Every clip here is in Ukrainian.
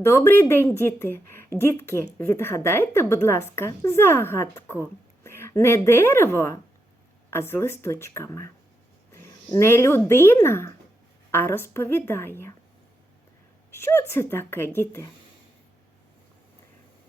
Добрий день, діти. Дітки, відгадайте, будь ласка, загадку. Не дерево, а з листочками. Не людина, а розповідає. Що це таке, діти?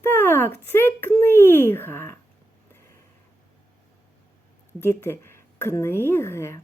Так, це книга. Діти, книги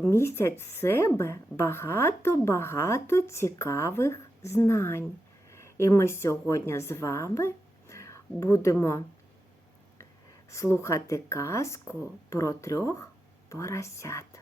вмістять в себе багато-багато цікавих знань. І ми сьогодні з вами будемо слухати казку про трьох поросят.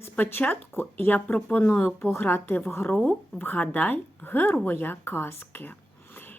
Спочатку я пропоную пограти в гру Вгадай героя казки.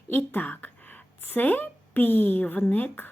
І так, це півник,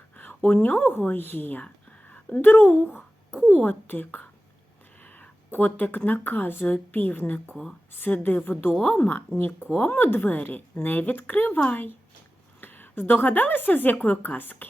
у нього є друг, котик. Котик наказує півнику, сиди вдома, нікому двері не відкривай. Здогадалися, з якої казки?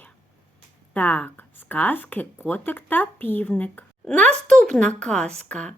Так, з казки котик та півник. Наступна казка.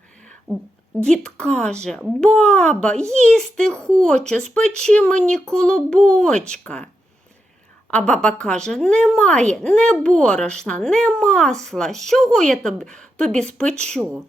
Дід каже, баба, їсти хочу, спечи мені колобочка. А баба каже, немає, не борошна, не масла. З чого я тобі, тобі спечу?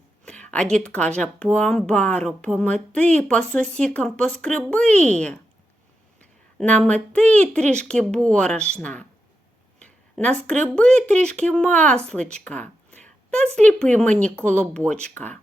А дід каже, по амбару помети, по сусікам поскреби. Намети трішки борошна, наскреби трішки масличка та зліпи мені колобочка.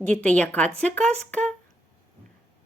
Діти, яка це казка?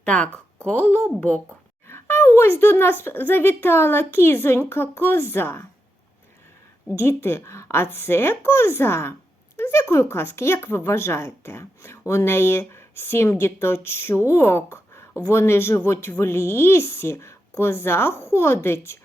Так, колобок. А ось до нас завітала кізонька коза. Діти, а це коза? З якої казки, як ви вважаєте? У неї сім діточок, вони живуть в лісі, коза ходить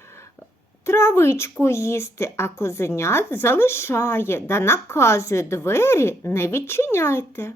травичку їсти, а козенят залишає да наказує двері не відчиняйте.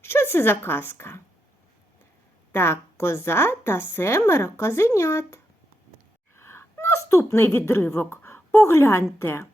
Що це за казка? Так, коза та семеро козенят. Наступний відривок. Погляньте.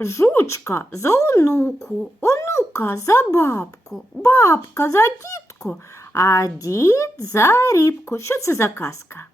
Жучка за онуку, онука за бабку, бабка за дітку, а дід за рібку. Що це за казка?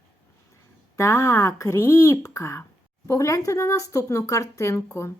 Так, рібка. Погляньте на наступну картинку.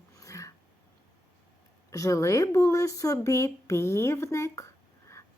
Жили були собі півник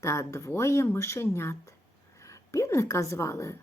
та двоє мишенят. Півника звали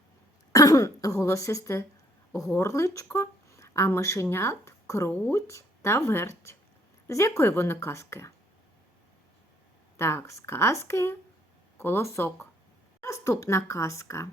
голосисте горличко, а мишенят круть та верть. З якої вони казки? Так, з казки колосок. Наступна казка.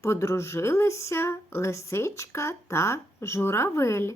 Подружилися лисичка та журавель.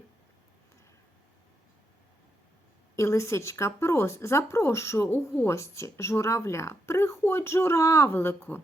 І лисичка прос, запрошує у гості журавля. Приходь, журавлику,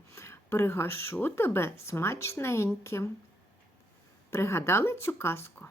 пригощу тебе смачненьким. Пригадали цю казку?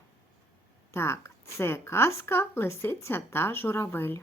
Так, це казка Лисиця та журавель.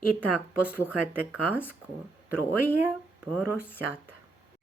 І так, послухайте казку Троє поросят.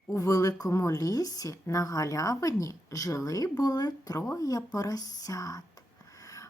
У великому лісі на галявині жили були троє поросят.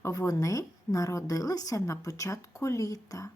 Вони народилися на початку літа.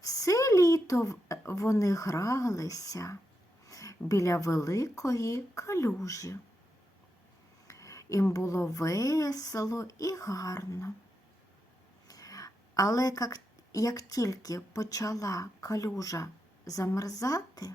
Все літо вони гралися біля великої калюжі. Їм було весело і гарно. Але як, як тільки почала калюжа замерзати,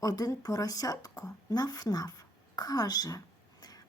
один поросятко наф-наф каже,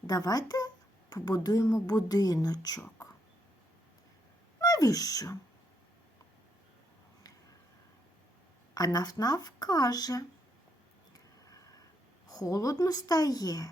давайте побудуємо будиночок. Навіщо? А наф-наф каже, холодно стає,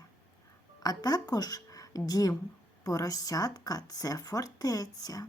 а також дім поросятка це фортеця.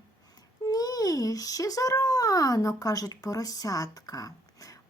Ні, ще зарано, кажуть поросятка.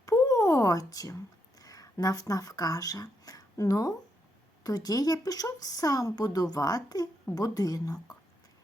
Потім Наф-наф каже, ну, тоді я пішов сам будувати будинок.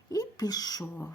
І пішов.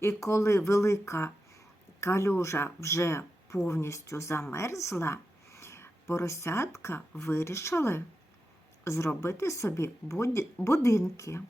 І коли велика калюжа вже повністю замерзла, поросятка вирішили зробити собі будинки.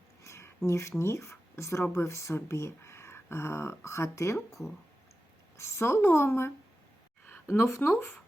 Ніф-ніф зробив собі е, хатинку з соломи. Нуф-нуф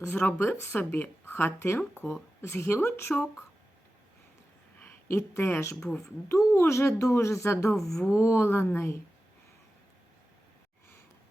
зробив собі хатинку з гілочок. І теж був дуже-дуже задоволений.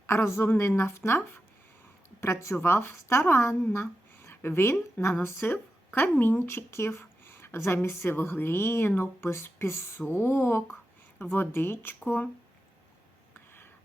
А розумний нафнаф працював старанно. Він наносив камінчиків, замісив гліну, пісок, водичку,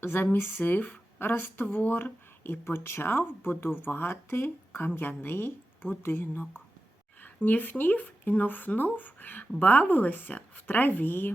замісив раствор і почав будувати кам'яний будинок. Ніф-ніф і Нуф-нуф бавилися в траві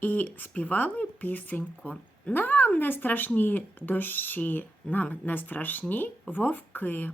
і співали пісеньку. Нам не страшні дощі, нам не страшні вовки.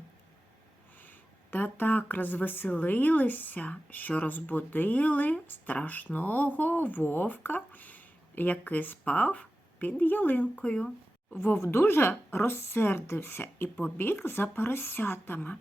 Та так розвеселилися, що розбудили страшного вовка, який спав під ялинкою. Вовк дуже розсердився і побіг за поросятами.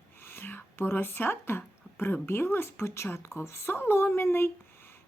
Поросята прибігли спочатку в соломіний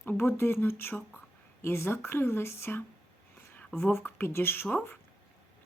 будиночок і закрилися. Вовк підійшов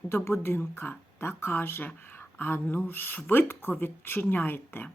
до будинка та каже: Ану, швидко відчиняйте.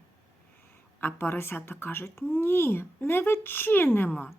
А поросята кажуть: ні, не відчинимо.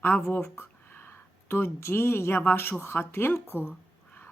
А вовк, тоді я вашу хатинку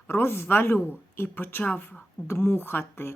розвалю і почав дмухати.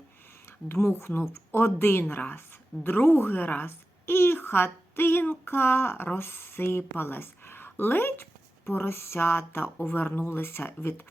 Дмухнув один раз, другий раз, і хатинка розсипалась. Ледь поросята увернулися від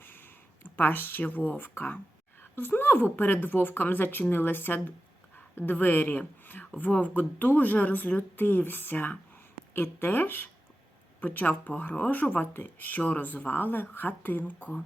пащі вовка. Знову перед вовком зачинилися д- двері. Вовк дуже розлютився і теж почав погрожувати, що розвали хатинку.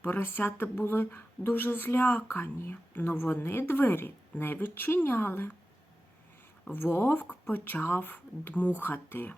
Поросята були дуже злякані, но вони двері не відчиняли. Вовк почав дмухати.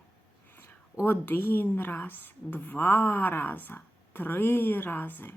Один раз, два рази, три рази.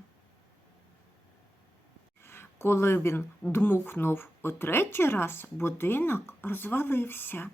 Коли він дмухнув у третій раз, будинок розвалився.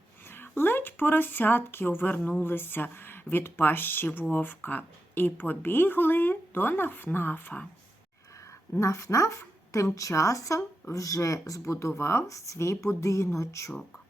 Ледь поросятки увернулися від пащі вовка і побігли до Нафнафа. Нафнаф тим часом вже збудував свій будиночок.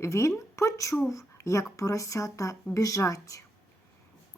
Він почув, як поросята біжать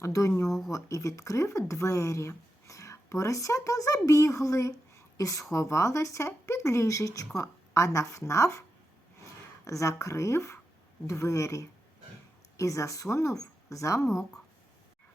до нього і відкрив двері. Поросята забігли і сховалися під ліжечко, а нафнаф закрив двері і засунув замок.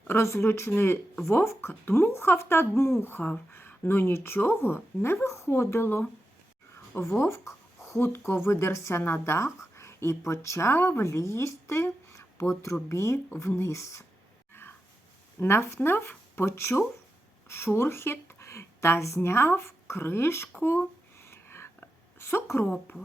Розлючений вовк дмухав та дмухав, но нічого не виходило. Вовк хутко видерся на дах і почав лізти по трубі вниз. Нафнаф почув шурхіт та зняв кришку сокропу.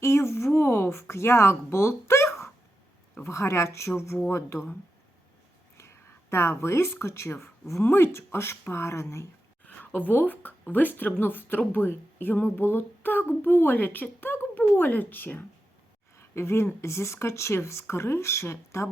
І вовк як болтих в гарячу воду та вискочив вмить ошпарений. Вовк вистрибнув з труби. Йому було так боляче, так боляче. Він зіскочив з криші та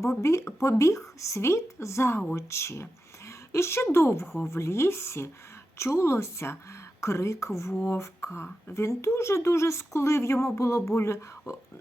побіг світ за очі. І ще довго в лісі чулося крик вовка. Він дуже-дуже скулив, йому було болю-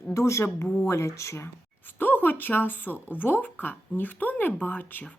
дуже боляче. З того часу вовка ніхто не бачив,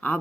а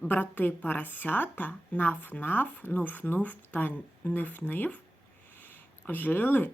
брати поросята наф-наф, нуф-нуф та ниф-ниф жили,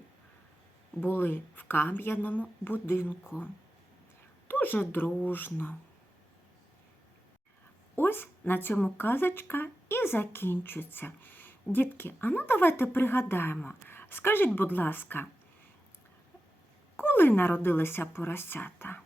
були в кам'яному будинку. Дуже дружно. Ось на цьому казочка і закінчується. Дітки, а ну давайте пригадаємо. Скажіть, будь ласка, коли народилися поросята?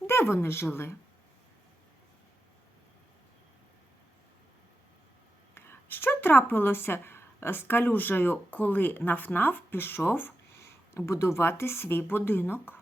Де вони жили? Що трапилося е, з калюжею, коли Нафнаф пішов будувати свій будинок?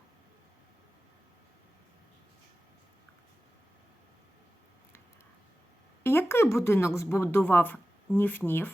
Який будинок збудував Ніф-Ніф?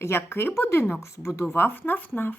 Який будинок збудував Наф-Наф?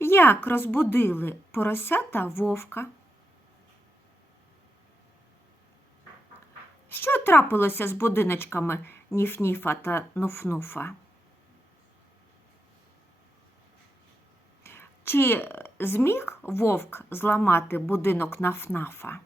Як розбудили поросята вовка? Що трапилося з будиночками Ніф-Ніфа та Нуф-Нуфа? Чи зміг вовк зламати будинок Наф-Нафа?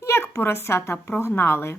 Як поросята прогнали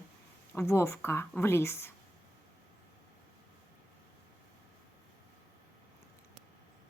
вовка в ліс?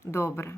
Добре.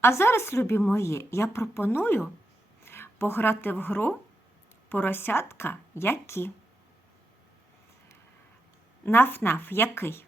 А зараз, любі мої, я пропоную пограти в гру поросятка які. Наф-наф який?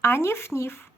А ніф-ніф.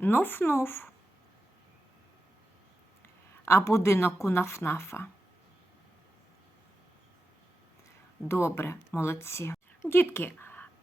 Нуф-нуф. А будинок у наф-нафа. Добре, молодці. Дітки,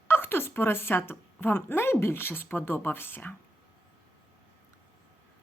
а хто з поросят вам найбільше сподобався?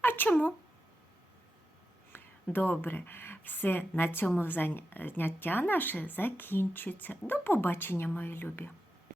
А чому? Добре, все на цьому заняття наше закінчується. До побачення, мої любі.